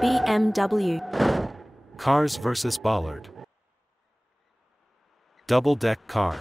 BMW. Cars vs. Bollard Double deck car.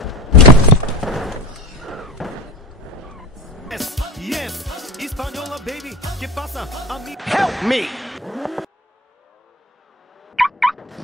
Yes, yes, Hispaniola baby, que pasa, ami? Help me!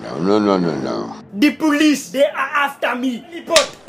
No, no, no, no, no. The police, they are after me. Report.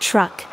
Truck.